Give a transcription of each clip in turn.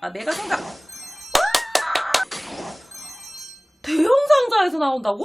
아, 메가 상자. 대형 상자에서 나온다고?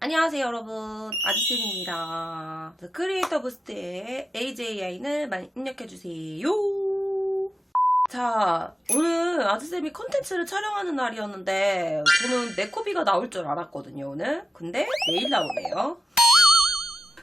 안녕하세요 여러분. 아지쌤입니다. 크리에이터 부스트에 AJI는 많이 입력해주세요. 자 오늘 아지쌤이 컨텐츠를 촬영하는 날이었는데 저는 네코비가 나올 줄 알았거든요 오늘. 근데 내일 나오네요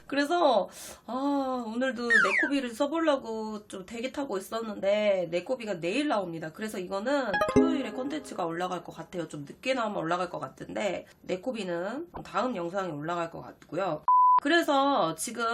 그래서 아 오늘도 네코비를 써보려고 좀 대기 타고 있었는데 네코비가 내일 나옵니다. 그래서 이거는 토요일에 콘텐츠가 올라갈 것 같아요. 좀 늦게 나오면 올라갈 것 같은데 네코비는 다음 영상에 올라갈 것 같고요. 그래서 지금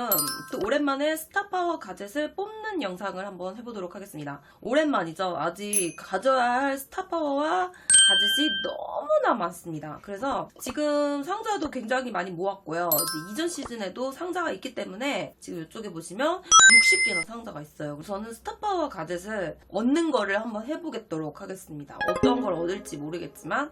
또 오랜만에 스타파워 가젯을 뽑는 영상을 한번 해보도록 하겠습니다. 오랜만이죠. 아직 가져야 할 스타파워와 가젯이 너무나 많습니다. 그래서 지금 상자도 굉장히 많이 모았고요. 이제 이전 시즌에도 상자가 있기 때문에 지금 이쪽에 보시면 60개나 상자가 있어요. 저는 스타파워 가젯을 얻는 거를 한번 해보겠도록 하겠습니다. 어떤 걸 얻을지 모르겠지만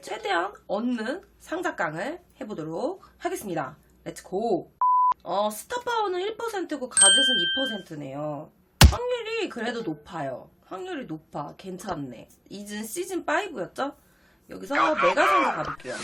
최대한 얻는 상자깡을 해보도록 하겠습니다. 렛츠고! 어, 스타파워는 1%고 가젯은 2%네요. 확률이 그래도 높아요. 확률이 높아. 괜찮네. 이즌 시즌 5였죠? 여기서 메가 상자 가볼게요.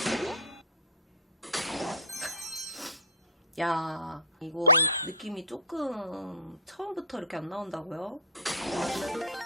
야, 이거 느낌이 조금 처음부터 이렇게 안 나온다고요?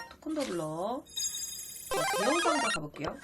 토큰 더블러. 자, 대형 상자 가볼게요.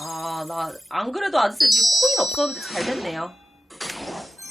아, 나 안 그래도 아저씨 지금 코인 없었는데 잘 됐네요.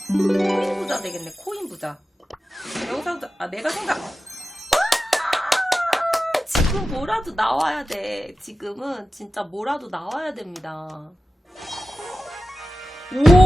코인 부자 되겠네, 코인 부자. 대형 상자, 아, 메가 상자. 지금 뭐라도 나와야 돼. 지금은 진짜 뭐라도 나와야 됩니다. 오!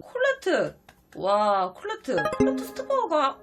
콜레트! 와, 콜레트. 콜레트 스타파워가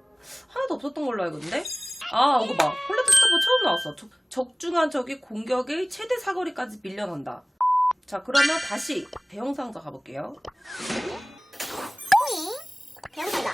하나도 없었던 걸로 알고 있는데? 아, 이거 봐. 콜레트 스타파워 처음 나왔어. 적, 적중한 적이 공격의 최대 사거리까지 밀려난다. 자, 그러면 다시 대형 상자 가볼게요. 코인 대형상자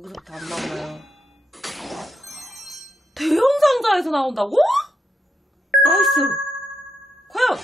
여기서부터 안 나오나요? 대형 상자에서 나온다고? 나이스! 과연!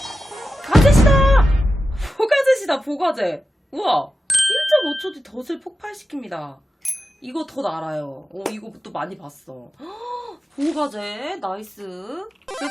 가젯이다! 보가젯이다, 보가젯! 우와! 1.5초 뒤 덫을 폭발시킵니다. 이거 더 알아요. 어, 이거 또 많이 봤어. 헉, 보가젯, 나이스.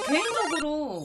개인적으로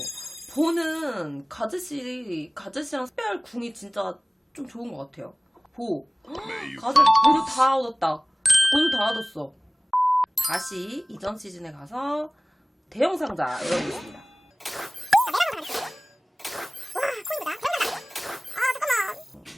보는 가젯이, 가젯이랑 스페알 궁이 진짜 좀 좋은 것 같아요. 보. 가젯 모두 다 얻었다. 모두 다 얻었어. 다시 이전 시즌에 가서 대형 상자 열어보겠습니다.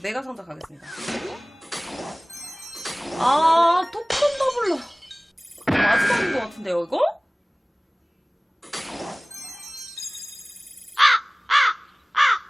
메가 상자 가겠습니다. 아, 토큰 더블러. 마지막인 것 같은데요, 이거?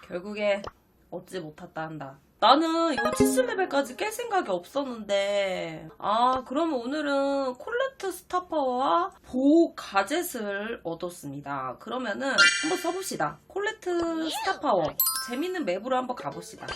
결국에 얻지 못했다 한다. 나는 이거 70레벨까지 깰 생각이 없었는데, 아, 그러면 오늘은 콜레트 스타파워와 보 가젯을 얻었습니다. 그러면은 한번 써봅시다. 콜레트 스타파워. 재밌는 맵으로 한번 가봅시다.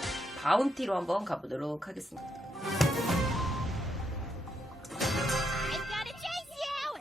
바운티로 한번 가보도록 하겠습니다.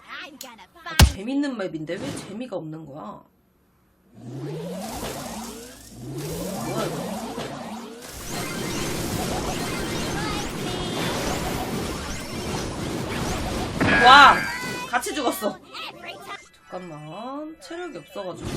Find 재밌는 맵인데 왜 재미가 없는 거야? 뭐야, 이거? 와! 같이 죽었어. 잠깐만. 체력이 없어가지고.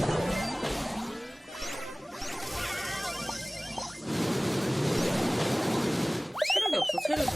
체력이 없어, 체력이.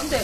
안 돼.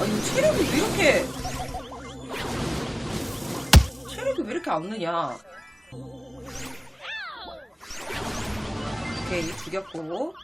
아니, 체력이 왜 이렇게. 체력이 왜 이렇게 안 느냐. 오케이, 죽였고.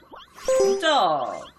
진짜.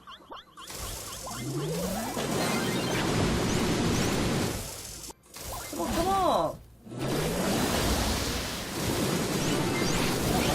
컴온, 컴온.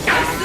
나이스!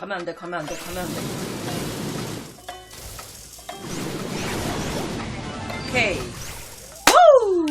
가면 안 돼, 가면 안 돼, 가면 안 돼. 오케이. 우!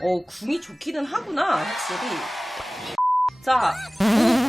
어, 궁이 좋기는 하구나, 확실히. 자, 오,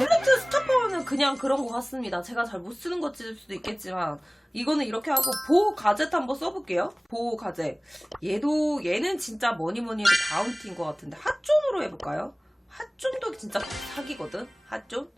콜레트 스타파워는 그냥 그런 것 같습니다. 제가 잘 못 쓰는 것일 수도 있겠지만 이거는 이렇게 하고 보호 가젯 한번 써볼게요. 보호 가젯. 얘도 얘는 진짜 뭐니 뭐니 해도 바운티인 것 같은데 핫존으로 해볼까요? 핫존도 진짜 사기거든. 핫존.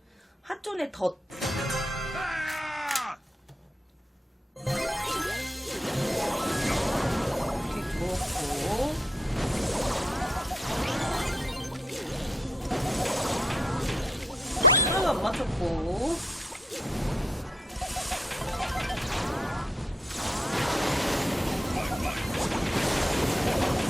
핫존의 덧. 맞췄고.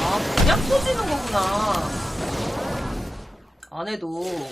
아, 그냥 터지는 거구나. 안 해도.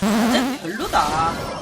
진짜 별로다.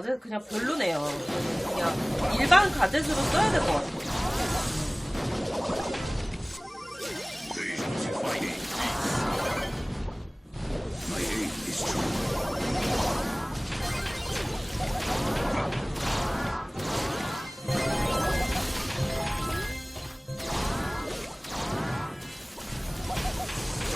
가젯 그냥 별로네요. 그냥 일반 가젯으로 써야 될 것 같아요.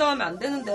역전당하면 안 되는데.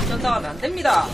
역전당하면 안 됩니다.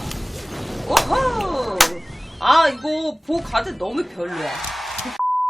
오호! 아, 이거 보 가젯 너무 별로야.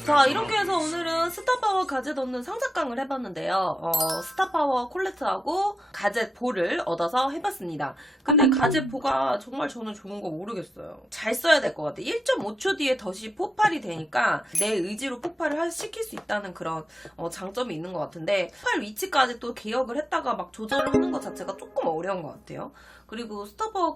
자, 이렇게 해서 오늘은 스타파워 가젯 없는 상작강을 해봤는데요. 어, 스타파워 콜레트하고 가젯 보를 얻어서 해봤습니다. 근데 가젯 보가 정말 저는 좋은 거 모르겠어요. 잘 써야 될 것 같아. 1.5초 뒤에 덫이 폭발이 되니까 내 의지로 폭발을 할- 시킬 수 있다는 그런 어, 장점이 있는 것 같은데 폭발 위치까지 또 개혁을 했다가 막 조절을 하는 것 자체가 조금 어려운 것 같아요. 그리고 스타파워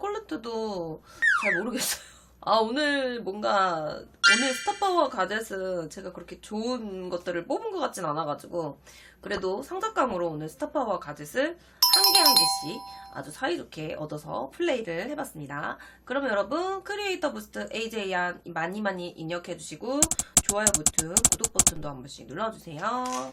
콜레트도 잘 모르겠어요. 아, 오늘 뭔가, 오늘 스타파워 가젯은 제가 그렇게 좋은 것들을 뽑은 것 같진 않아가지고, 그래도 상작감으로 오늘 스타파워 가젯을 한 개 한 개씩 아주 사이좋게 얻어서 플레이를 해봤습니다. 그러면 여러분, 크리에이터 부스트 AJ안 많이 많이 입력해주시고, 좋아요 버튼, 구독 버튼도 한 번씩 눌러주세요. 안녕!